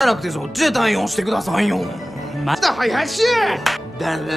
じゃなくてそっちで対応してくださいよ。また林だららら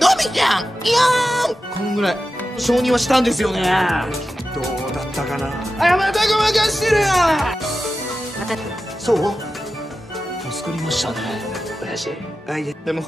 ドミちゃんいやこんぐらい承認はしたんですよねどうだったかなあまたごまかしてるそう助かりましたね林あいえでも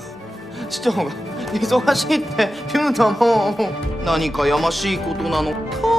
市長が忙しいって言うたもん何かやましいことなのか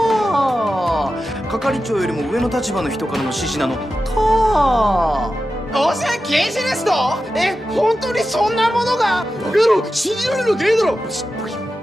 係長よりも上の立場の人からの指示なの。かどうせ刑事ですと？え本当にそんなものが？バカ野郎信じられるわけねえだろ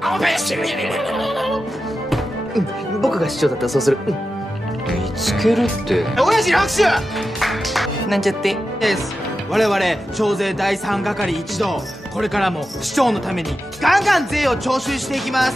あべし僕が市長だったらそうする、見つけるって。親父拍手なんちゃって。です。我々徴税第三係一同これからも市長のためにガンガン税を徴収していきます